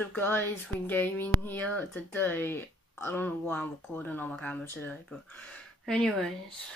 up guys, Wind Gaming here. Today, I don't know why I'm recording on my camera today, but anyways,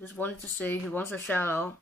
just wanted to see who wants a shout out.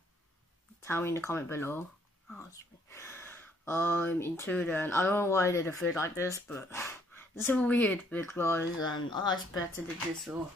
Tell me in the comment below. Oh, um, into then, I don't know why I did a fit like this, but it's a weird bit guys, and I expected that this all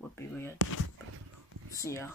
would be weird. See ya.